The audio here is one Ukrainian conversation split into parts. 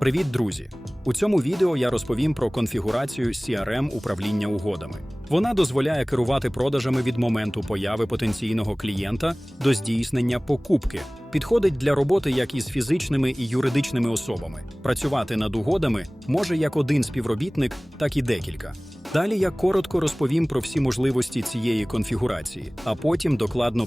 Привіт, друзі! У цьому відео я розповім про конфігурацію CRM управління угодами. Вона дозволяє керувати продажами від моменту появи потенційного клієнта до здійснення покупки. Підходить для роботи як із фізичними і юридичними особами. Працювати над угодами може як один співробітник, так і декілька. Далі я коротко розповім про всі можливості цієї конфігурації, а потім докладно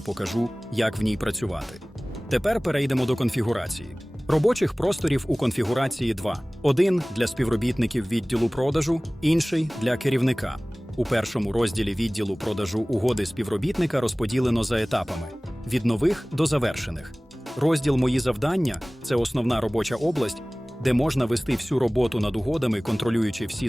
покажу, як в ній працювати. Тепер перейдемо до конфігурації. Робочих просторів у конфігурації два: один для співробітників відділу продажу, інший для керівника. У першому розділі відділу продажу угоди співробітника розподілено за етапами від нових до завершених. Розділ Мої завдання це основна робоча область, де можна вести всю роботу над угодами, контролюючи всі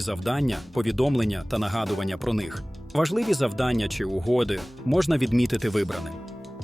завдання, повідомлення та нагадування про них. Важливі завдання чи угоди можна відмітити вибраним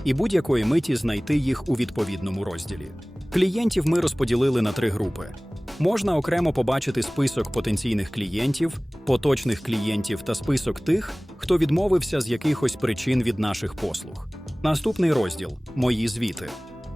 і будь-якої миті знайти їх у відповідному розділі. Клієнтів ми розподілили на три групи. Можна окремо побачити список потенційних клієнтів, поточних клієнтів та список тих, хто відмовився з якихось причин від наших послуг. Наступний розділ Мої звіти.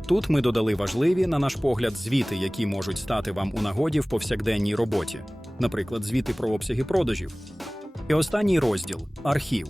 Тут ми додали важливі, на наш погляд, звіти, які можуть стати вам у нагоді в повсякденній роботі, наприклад, звіти про обсяги продажів. І останній розділ архів.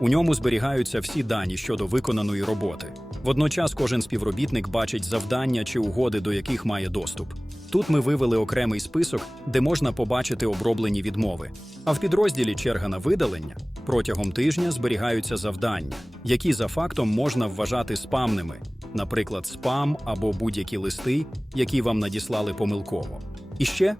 У ньому зберігаються всі дані щодо виконаної роботи. Водночас кожен співробітник бачить завдання чи угоди, до яких має доступ. Тут ми вивели окремий список, де можна побачити оброблені відмови. А в підрозділі черга на видалення протягом тижня зберігаються завдання, які за фактом можна вважати спамними, наприклад, спам або будь-які листи, які вам надіслали помилково. І ще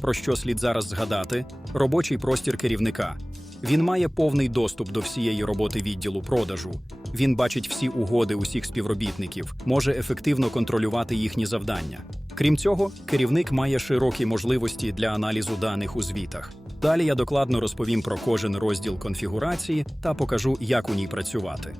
про що слід зараз згадати: робочий простір керівника. Він має повний доступ до всієї роботи відділу продажу. Він бачить всі угоди усіх співробітників, може ефективно контролювати їхні завдання. Крім цього, керівник має широкі можливості для аналізу даних у звітах. Далі я докладно розповім про кожен розділ конфігурації та покажу, як у ній працювати.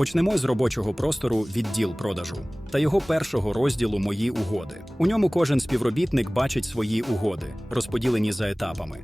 Почнемо з робочого простору відділ продажу та його першого розділу Мої угоди. У ньому кожен співробітник бачить свої угоди, розподілені за етапами.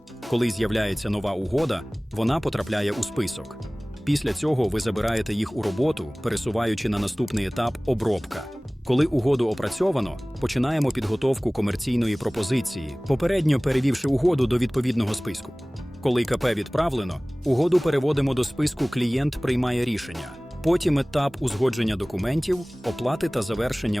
Коли з'являється нова угода, вона потрапляє у список. Після цього ви забираєте їх у роботу, пересуваючи на наступний етап обробка. Коли угоду опрацьовано, починаємо підготовку комерційної пропозиції, попередньо перевівши угоду до відповідного списку. Коли КП відправлено, угоду переводимо до списку Клієнт приймає рішення. Потім етап узгодження документів, оплати та завершення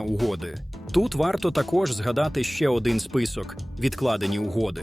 угоди. Тут варто також згадати ще один список відкладені угоди.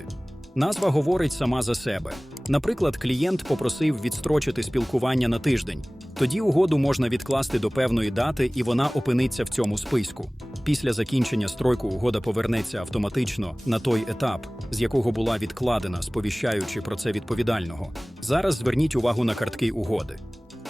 Назва говорить сама за себе. Наприклад, клієнт попросив відстрочити спілкування на тиждень. Тоді угоду можна відкласти до певної дати, і вона опиниться в цьому списку. Після закінчення стройку угода повернеться автоматично на той етап, з якого була відкладена, сповіщаючи про це відповідального. Зараз зверніть увагу на картки угоди.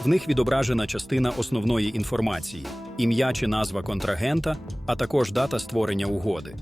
В них відображена частина основної інформації, ім'я чи назва контрагента, а також дата створення угоди,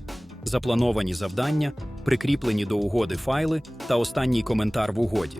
заплановані завдання, прикріплені до угоди файли та останній коментар в угоді.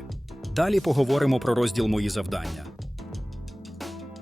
Далі поговоримо про розділ Мої завдання.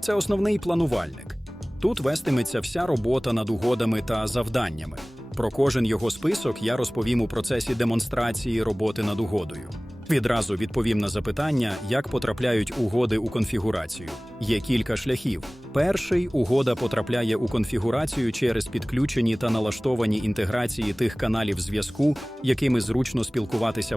Це основний планувальник. Тут вестиметься вся робота над угодами та завданнями. Про кожен його список я розповім у процесі демонстрації роботи над угодою. Відразу відповім на запитання, як потрапляють угоди у конфігурацію. Є кілька шляхів. Перший угода потрапляє у конфігурацію через підключені та налаштовані інтеграції тих каналів зв'язку, якими зручно спілкуватися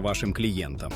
вашим клієнтам.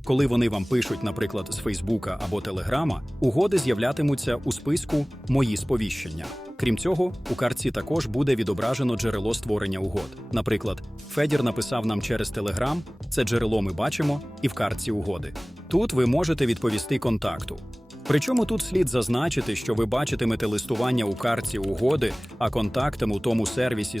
Коли вони вам пишуть, наприклад, з Фейсбука або Телеграма, угоди з'являтимуться у списку Мої сповіщення. Крім цього, у картці також буде відображено джерело створення угод. Наприклад, Федір написав нам через Телеграм, це джерело ми бачимо, і в картці угоди. Тут ви можете відповісти контакту. Причому тут слід зазначити, що ви бачитимете листування у картці угоди, а контактам у тому сервісі,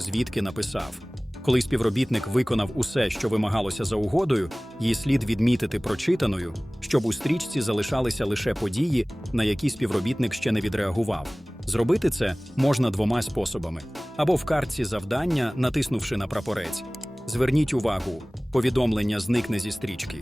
звідки написав. Коли співробітник виконав усе, що вимагалося за угодою, її слід відмітити прочитаною, щоб у стрічці залишалися лише події, на які співробітник ще не відреагував. Зробити це можна двома способами: або в картці завдання, натиснувши на прапорець. Зверніть увагу, повідомлення зникне зі стрічки.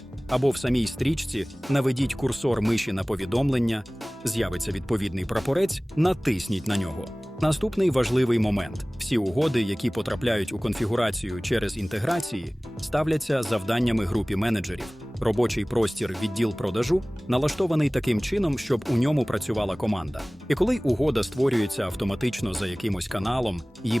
Або в самій стрічці наведіть курсор миші на повідомлення, з'явиться відповідний прапорець, натисніть на нього. Наступний важливий момент: всі угоди, які потрапляють у конфігурацію через інтеграції, ставляться завданнями групі менеджерів. Робочий простір відділ продажу налаштований таким чином, щоб у ньому працювала команда. І коли угода створюється автоматично за якимось каналом, її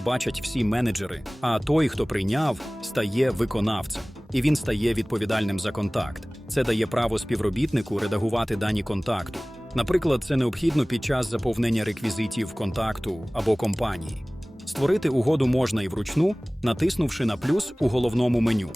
бачать всі менеджери, а той, хто прийняв, стає виконавцем. І він стає відповідальним за контакт. Це дає право співробітнику редагувати дані контакту. Наприклад, це необхідно під час заповнення реквізитів контакту або компанії. Створити угоду можна і вручну, натиснувши на плюс у головному меню.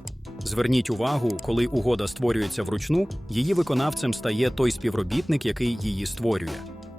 Зверніть увагу, коли угода створюється вручну, її виконавцем стає той співробітник, який її створює.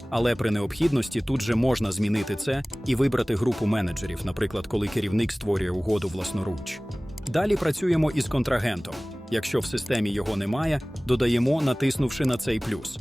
Але при необхідності тут же можна змінити це і вибрати групу менеджерів, наприклад, коли керівник створює угоду власноруч. Далі працюємо із контрагентом. Якщо в системі його немає, додаємо, натиснувши на цей плюс.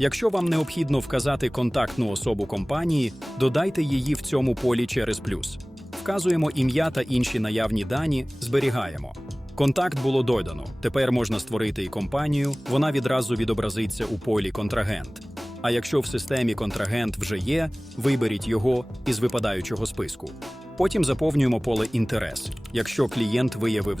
Якщо вам необхідно вказати контактну особу компанії, додайте її в цьому полі через плюс. Вказуємо ім'я та інші наявні дані, зберігаємо. Контакт було додано. Тепер можна створити і компанію, вона відразу відобразиться у полі контрагент. А якщо в системі контрагент вже є, виберіть його із випадаючого списку. Потім заповнюємо поле інтерес, якщо клієнт виявив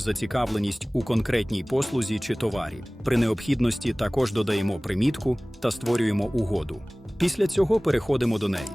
зацікавленість у конкретній послузі чи товарі. При необхідності також додаємо примітку та створюємо угоду. Після цього переходимо до неї.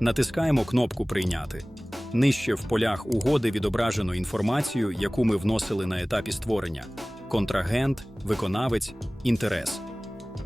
Натискаємо кнопку Прийняти. Нижче в полях угоди відображено інформацію, яку ми вносили на етапі створення: контрагент, виконавець, інтерес.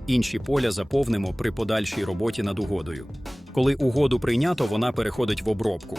Інші поля заповнимо при подальшій роботі над угодою. Коли угоду прийнято, вона переходить в обробку.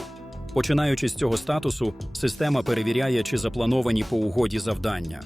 Починаючи з цього статусу, система перевіряє, чи заплановані по угоді завдання.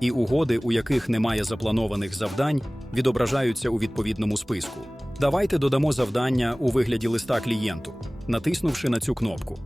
І угоди, у яких немає запланованих завдань, відображаються у відповідному списку. Давайте додамо завдання у вигляді листа клієнту, натиснувши на цю кнопку.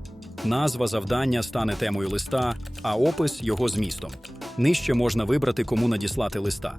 Назва завдання стане темою листа, а опис його змістом. Нижче можна вибрати, кому надіслати листа.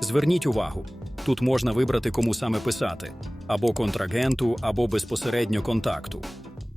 Зверніть увагу, тут можна вибрати, кому саме писати або контрагенту, або безпосередньо контакту.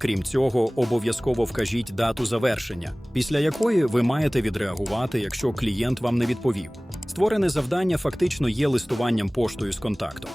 Крім цього, обов'язково вкажіть дату завершення, після якої ви маєте відреагувати, якщо клієнт вам не відповів. Створене завдання фактично є листуванням поштою з контактом.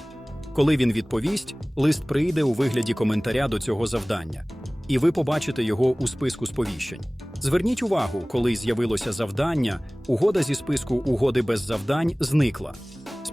Коли він відповість, лист прийде у вигляді коментаря до цього завдання, і ви побачите його у списку сповіщень. Зверніть увагу, коли з'явилося завдання, угода зі списку угоди без завдань зникла.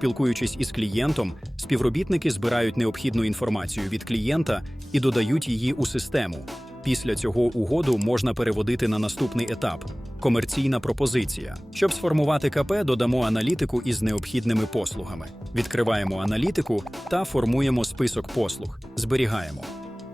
Спілкуючись із клієнтом, співробітники збирають необхідну інформацію від клієнта і додають її у систему. Після цього угоду можна переводити на наступний етап комерційна пропозиція. Щоб сформувати КП, додамо аналітику із необхідними послугами. Відкриваємо аналітику та формуємо список послуг. Зберігаємо.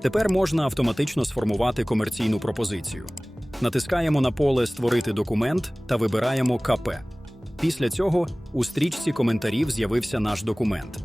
Тепер можна автоматично сформувати комерційну пропозицію. Натискаємо на поле Створити документ та вибираємо КП. Після цього у стрічці коментарів з'явився наш документ.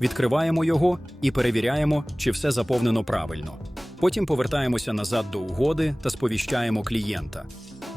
Відкриваємо його і перевіряємо, чи все заповнено правильно. Потім повертаємося назад до угоди та сповіщаємо клієнта.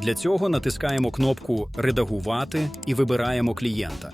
Для цього натискаємо кнопку Редагувати і вибираємо клієнта.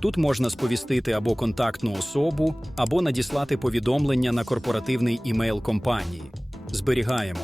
Тут можна сповістити або контактну особу, або надіслати повідомлення на корпоративний імейл компанії. Зберігаємо.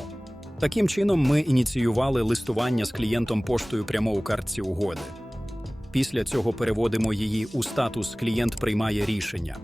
Таким чином, ми ініціювали листування з клієнтом поштою прямо у картці угоди. Після цього переводимо її у статус Клієнт приймає рішення.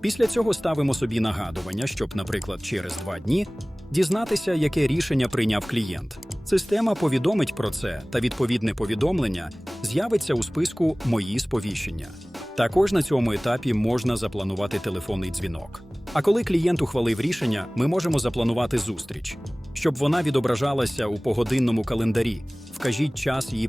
Після цього ставимо собі нагадування, щоб, наприклад, через два дні дізнатися, яке рішення прийняв клієнт. Система повідомить про це, та відповідне повідомлення з'явиться у списку Мої сповіщення. Також на цьому етапі можна запланувати телефонний дзвінок. А коли клієнт ухвалив рішення, ми можемо запланувати зустріч, щоб вона відображалася у погодинному календарі. Вкажіть час її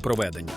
проведення.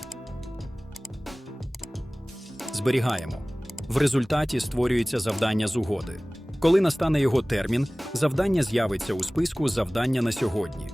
Зберігаємо. В результаті створюється завдання з угоди. Коли настане його термін, завдання з'явиться у списку Завдання на сьогодні.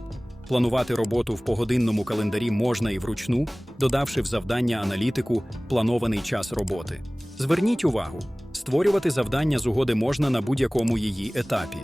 Планувати роботу в погодинному календарі можна і вручну, додавши в завдання аналітику планований час роботи. Зверніть увагу, створювати завдання з угоди можна на будь-якому її етапі.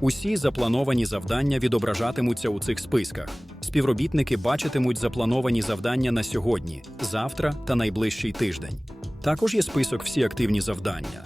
Усі заплановані завдання відображатимуться у цих списках. Співробітники бачитимуть заплановані завдання на сьогодні, завтра та найближчий тиждень. Також є список всі активні завдання.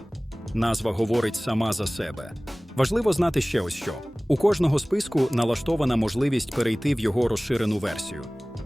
Назва говорить сама за себе. Важливо знати ще ось що: у кожного списку налаштована можливість перейти в його розширену версію,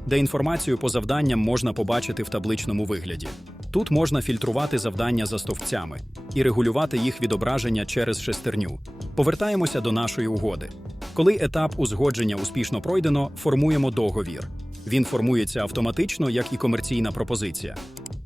де інформацію по завданням можна побачити в табличному вигляді. Тут можна фільтрувати завдання за стовпцями і регулювати їх відображення через шестерню. Повертаємося до нашої угоди. Коли етап узгодження успішно пройдено, формуємо договір. Він формується автоматично, як і комерційна пропозиція.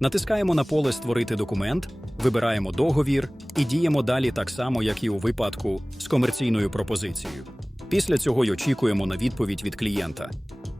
Натискаємо на поле Створити документ, вибираємо договір і діємо далі так само, як і у випадку з комерційною пропозицією. Після цього й очікуємо на відповідь від клієнта.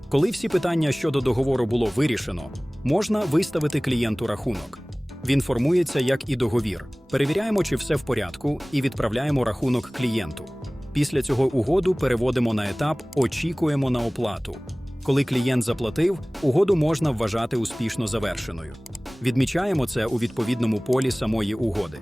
Коли всі питання щодо договору було вирішено, можна виставити клієнту рахунок. Він формується як і договір. Перевіряємо, чи все в порядку, і відправляємо рахунок клієнту. Після цього угоду переводимо на етап Очікуємо на оплату. Коли клієнт заплатив, угоду можна вважати успішно завершеною. Відмічаємо це у відповідному полі самої угоди.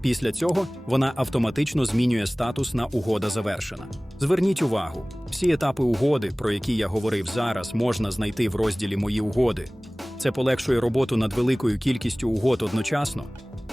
Після цього вона автоматично змінює статус на угода завершена. Зверніть увагу, всі етапи угоди, про які я говорив зараз, можна знайти в розділі Мої угоди. Це полегшує роботу над великою кількістю угод одночасно.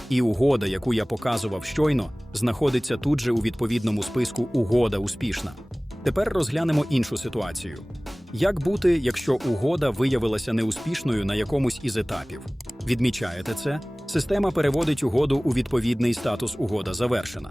І угода, яку я показував щойно, знаходиться тут же у відповідному списку Угода успішна. Тепер розглянемо іншу ситуацію. Як бути, якщо угода виявилася неуспішною на якомусь із етапів? Відмічаєте це? Система переводить угоду у відповідний статус угода завершена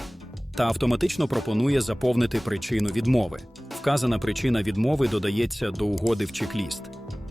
та автоматично пропонує заповнити причину відмови. Вказана причина відмови додається до угоди в чек-ліст.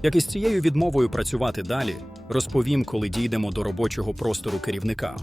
Як із цією відмовою працювати далі, розповім, коли дійдемо до робочого простору керівника.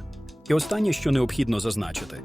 І останнє, що необхідно зазначити: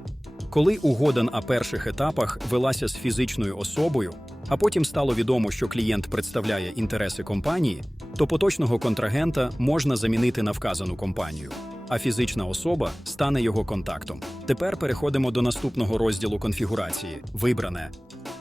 коли угода на перших етапах велася з фізичною особою, а потім стало відомо, що клієнт представляє інтереси компанії, то поточного контрагента можна замінити на вказану компанію, а фізична особа стане його контактом. Тепер переходимо до наступного розділу конфігурації вибране.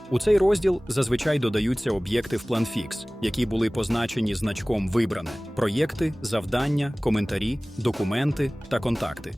У цей розділ зазвичай додаються об'єкти в PlanFix, які були позначені значком Вибране, проєкти, завдання, коментарі, документи та контакти.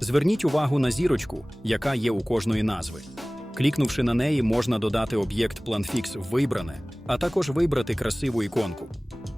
Зверніть увагу на зірочку, яка є у кожної назви. Клікнувши на неї, можна додати об'єкт PlanFix вибране, а також вибрати красиву іконку,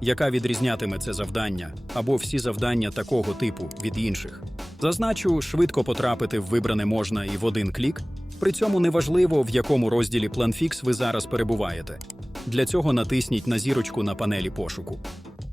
яка відрізнятиме це завдання або всі завдання такого типу від інших. Зазначу, швидко потрапити в вибране можна і в один клік. При цьому неважливо, в якому розділі PlanFix ви зараз перебуваєте. Для цього натисніть на зірочку на панелі пошуку.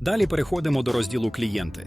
Далі переходимо до розділу Клієнти.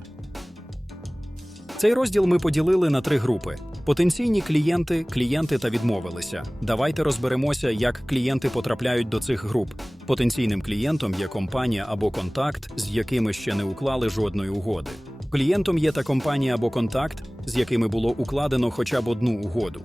Цей розділ ми поділили на три групи: потенційні клієнти, клієнти та відмовилися. Давайте розберемося, як клієнти потрапляють до цих груп. Потенційним клієнтом є компанія або контакт, з якими ще не уклали жодної угоди. Клієнтом є та компанія або контакт, з якими було укладено хоча б одну угоду.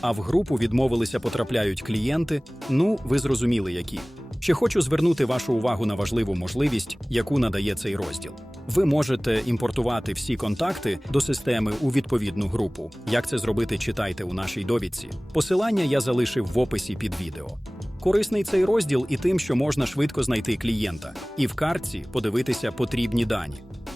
А в групу відмовилися потрапляють клієнти. Ну, ви зрозуміли, які. Ще хочу звернути вашу увагу на важливу можливість, яку надає цей розділ. Ви можете імпортувати всі контакти до системи у відповідну групу. Як це зробити, читайте у нашій довідці. Посилання я залишив в описі під відео. Корисний цей розділ і тим, що можна швидко знайти клієнта, і в картці подивитися потрібні дані.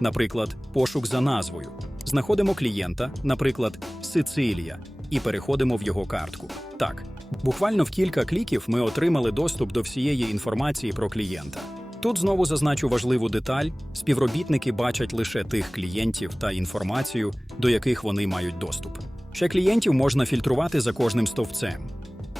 Наприклад, пошук за назвою. Знаходимо клієнта, наприклад, Сицилія, і переходимо в його картку. Так, буквально в кілька кліків ми отримали доступ до всієї інформації про клієнта. Тут знову зазначу важливу деталь: співробітники бачать лише тих клієнтів та інформацію, до яких вони мають доступ. Ще клієнтів можна фільтрувати за кожним стовпцем,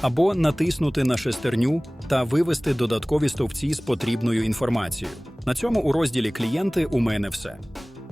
або натиснути на шестерню та вивести додаткові стовпці з потрібною інформацією. На цьому у розділі Клієнти у мене все.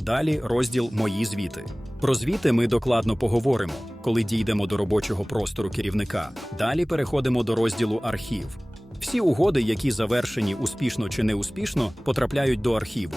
Далі розділ Мої звіти. Про звіти ми докладно поговоримо, коли дійдемо до робочого простору керівника. Далі переходимо до розділу Архів. Всі угоди, які завершені успішно чи неуспішно, потрапляють до архіву.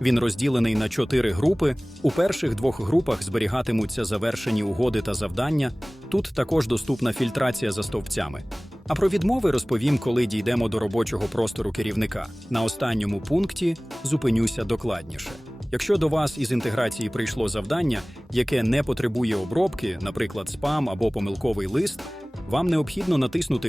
Він розділений на чотири групи. У перших двох групах зберігатимуться завершені угоди та завдання. Тут також доступна фільтрація за стовпцями. А про відмови розповім, коли дійдемо до робочого простору керівника. На останньому пункті зупинюся докладніше. Якщо до вас із інтеграції прийшло завдання, яке не потребує обробки, наприклад, спам або помилковий лист, вам необхідно натиснути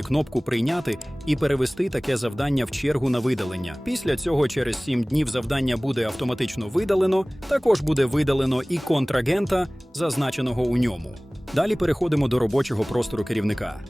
кнопку Прийняти і перевести таке завдання в чергу на видалення. Після цього через 7 днів завдання буде автоматично видалено, також буде видалено і контрагента, зазначеного у ньому. Далі переходимо до робочого простору керівника.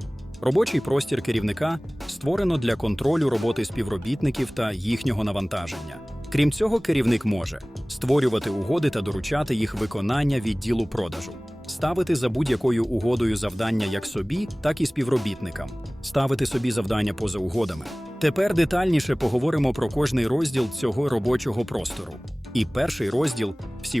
Робочий простір керівника створено для контролю роботи співробітників та їхнього навантаження. Крім цього, керівник може створювати угоди та доручати їх виконання відділу продажу, ставити за будь-якою угодою завдання як собі, так і співробітникам, ставити собі завдання поза угодами. Тепер детальніше поговоримо про кожний розділ цього робочого простору. І перший розділ всі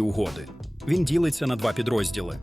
угоди. Він ділиться на два підрозділи: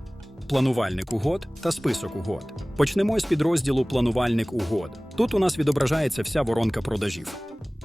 планувальник угод та список угод. Почнемо з підрозділу планувальник угод. Тут у нас відображається вся воронка продажів.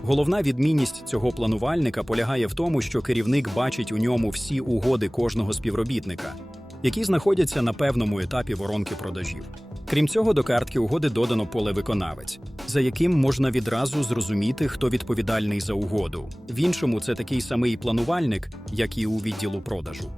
Головна відмінність цього планувальника полягає в тому, що керівник бачить у ньому всі угоди кожного співробітника, які знаходяться на певному етапі воронки продажів. Крім цього, до картки угоди додано поле виконавець, за яким можна відразу зрозуміти, хто відповідальний за угоду. В іншому це такий самий планувальник, як і у відділу продажу.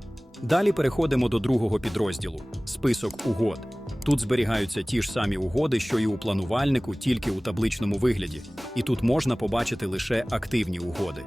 Далі переходимо до другого підрозділу список угод. Тут зберігаються ті ж самі угоди, що і у планувальнику, тільки у табличному вигляді, і тут можна побачити лише активні угоди.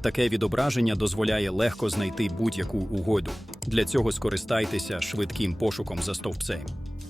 Таке відображення дозволяє легко знайти будь-яку угоду. Для цього скористайтеся швидким пошуком за стовпцем.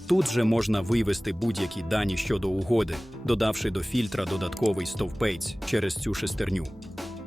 Тут же можна вивести будь-які дані щодо угоди, додавши до фільтра додатковий стовпець через цю шестерню.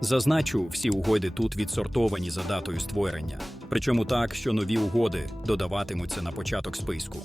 Зазначу, всі угоди тут відсортовані за датою створення, причому так, що нові угоди додаватимуться на початок списку.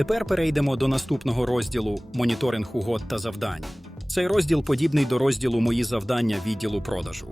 Тепер перейдемо до наступного розділу моніторинг угод та завдань. Цей розділ подібний до розділу Мої завдання відділу продажу.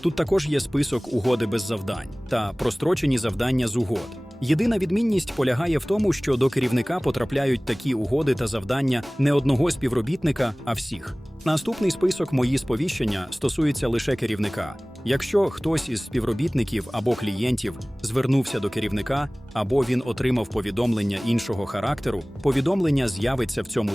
Тут також є список угоди без завдань та прострочені завдання з угод. Єдина відмінність полягає в тому, що до керівника потрапляють такі угоди та завдання не одного співробітника, а всіх. Наступний список мої сповіщення стосується лише керівника. Якщо хтось із співробітників або клієнтів звернувся до керівника, або він отримав повідомлення іншого характеру, повідомлення з'явиться в цьому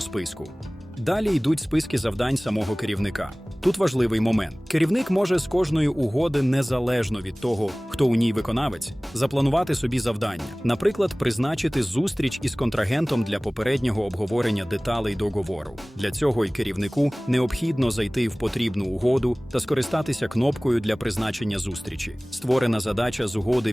списку. Далі йдуть списки завдань самого керівника. Тут важливий момент: керівник може з кожної угоди, незалежно від того, хто у ній виконавець, запланувати собі завдання, наприклад, призначити зустріч із контрагентом для попереднього обговорення деталей договору. Для цього й керівнику необхідно зайти в потрібну угоду та скористатися кнопкою для призначення зустрічі. Створена задача з угоди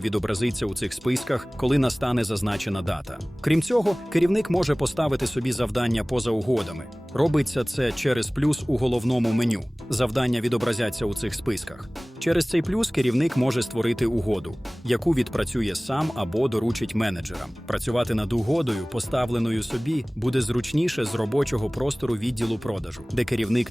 відобразиться у цих списках, коли настане зазначена дата. Крім цього, керівник може поставити собі завдання поза угодами. Робиться це через плюс у головному меню. Завдання відобразяться у цих списках. Через цей плюс керівник може створити угоду, яку відпрацює сам або доручить менеджерам. Працювати над угодою, поставленою собі, буде зручніше з робочого простору відділу продажу, де керівник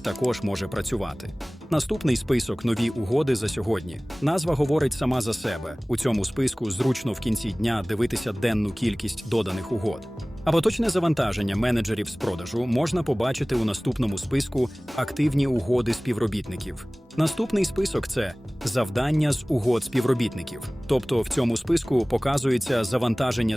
також може працювати. Наступний список нові угоди за сьогодні. Назва говорить сама за себе. У цьому списку зручно в кінці дня дивитися денну кількість доданих угод. А поточне завантаження менеджерів з продажу можна побачити у наступному списку активні угоди співробітників. Наступний список це завдання з угод співробітників. Тобто в цьому списку показується завантаження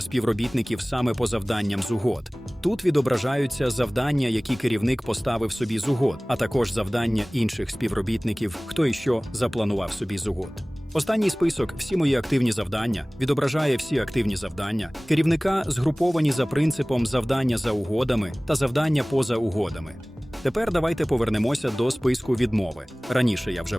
співробітників саме по завданням з угод. Тут відображаються завдання, які керівник поставив собі з угод, а також завдання інших співробітників, хто і що запланував собі з угод. Останній список всі мої активні завдання відображає всі активні завдання. Керівника згруповані за принципом завдання за угодами та завдання поза угодами. Тепер давайте повернемося до списку відмови. Раніше я вже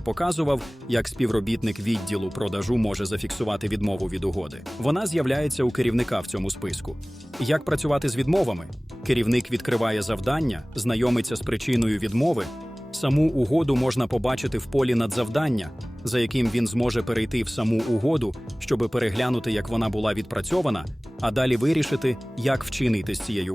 показував, як співробітник відділу продажу може зафіксувати відмову від угоди. Вона з'являється у керівника в цьому списку. Як працювати з відмовами? Керівник відкриває завдання, знайомиться з причиною відмови. Саму угоду можна побачити в полі надзавдання, за яким він зможе перейти в саму угоду, щоб переглянути, як вона була відпрацьована, а далі вирішити, як вчинити з цією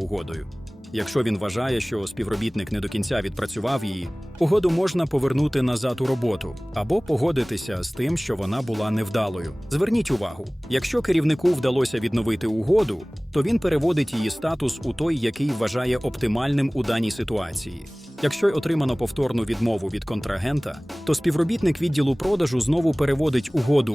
угодою. Якщо він вважає, що співробітник не до кінця відпрацював її, угоду можна повернути назад у роботу або погодитися з тим, що вона була невдалою. Зверніть увагу, якщо керівнику вдалося відновити угоду, то він переводить її статус у той, який вважає оптимальним у даній ситуації. Якщо й отримано повторну відмову від контрагента, то співробітник відділу продажу знову переводить угоду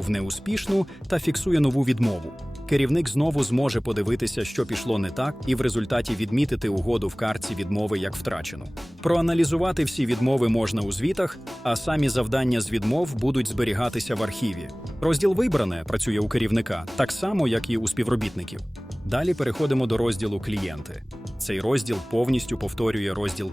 в неуспішну та фіксує нову відмову. Керівник знову зможе подивитися, що пішло не так, і в результаті відмітити угоду в картці відмови як втрачену. Проаналізувати всі відмови можна у звітах, а самі завдання з відмов будуть зберігатися в архіві. Розділ вибране працює у керівника так само, як і у співробітників. Далі переходимо до розділу клієнти. Цей розділ повністю повторює розділ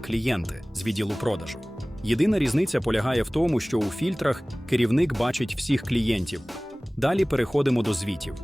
клієнти з відділу продажу. Єдина різниця полягає в тому, що у фільтрах керівник бачить всіх клієнтів. Далі переходимо до звітів.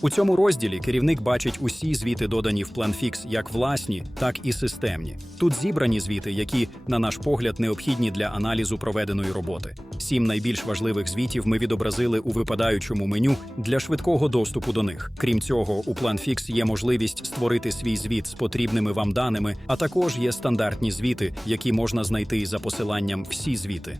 У цьому розділі керівник бачить усі звіти, додані в PlanFix, як власні, так і системні. Тут зібрані звіти, які, на наш погляд, необхідні для аналізу проведеної роботи. Сім найбільш важливих звітів ми відобразили у випадаючому меню для швидкого доступу до них. Крім цього, у PlanFix є можливість створити свій звіт з потрібними вам даними, а також є стандартні звіти, які можна знайти за посиланням всі звіти.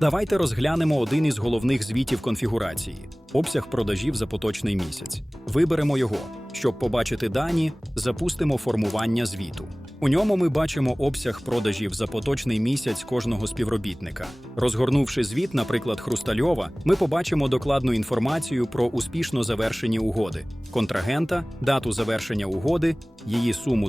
Давайте розглянемо один із головних звітів конфігурації обсяг продажів за поточний місяць. Виберемо його. Щоб побачити дані, запустимо формування звіту. У ньому ми бачимо обсяг продажів за поточний місяць кожного співробітника. Розгорнувши звіт, наприклад, Хрустальова, ми побачимо докладну інформацію про успішно завершені угоди, контрагента, дату завершення угоди, її суму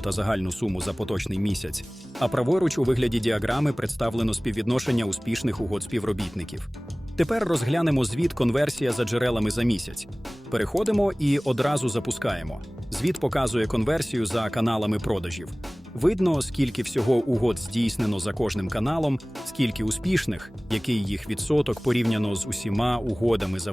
та загальну суму за поточний місяць. А праворуч у вигляді діаграми представлено співвідношення успішних угод співробітників. Тепер розглянемо звіт конверсія за джерелами за місяць. Переходимо і одразу запускаємо. Звіт показує конверсію за каналами продажів. Видно, скільки всього угод здійснено за кожним каналом, скільки успішних, який їх відсоток порівняно з усіма угодами за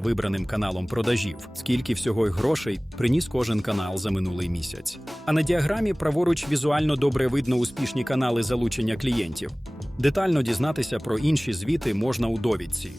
вибраним каналом продажів, скільки всього й грошей приніс кожен канал за минулий місяць. А на діаграмі праворуч візуально добре видно успішні канали залучення клієнтів. Детально дізнатися про інші звіти можна у довідці.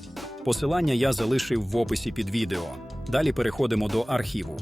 Посилання я залишив в описі під відео. Далі переходимо до архіву.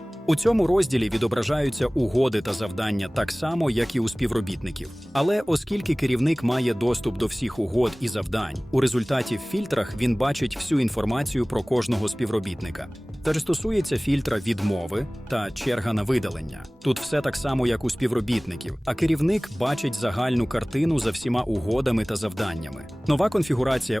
У цьому розділі відображаються угоди та завдання так само, як і у співробітників. Але оскільки керівник має доступ до всіх угод і завдань, у результаті в фільтрах він бачить всю інформацію про кожного співробітника. Ж стосується фільтра відмови та черга на видалення. Тут все так само, як у співробітників, а керівник бачить загальну картину за всіма угодами та завданнями. Нова конфігурація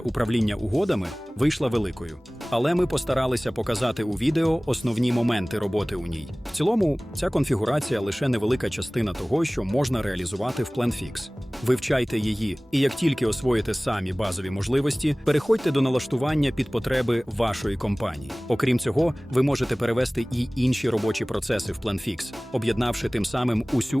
управління угодами вийшла великою, але ми постаралися показати у відео основні моменти роботи у ній. В цілому, ця конфігурація лише невелика частина того, що можна реалізувати в PlanFix. Вивчайте її, і як тільки освоїте самі базові можливості, переходьте до налаштування під потреби вашої компанії. Окрім цього, ви можете перевести і інші робочі процеси в PlanFix, об'єднавши тим самим усю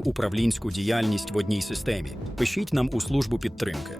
управлінську діяльність в одній системі. Пишіть нам у службу підтримки.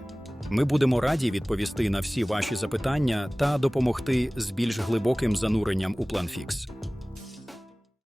Ми будемо раді відповісти на всі ваші запитання та допомогти з більш глибоким зануренням у PlanFix.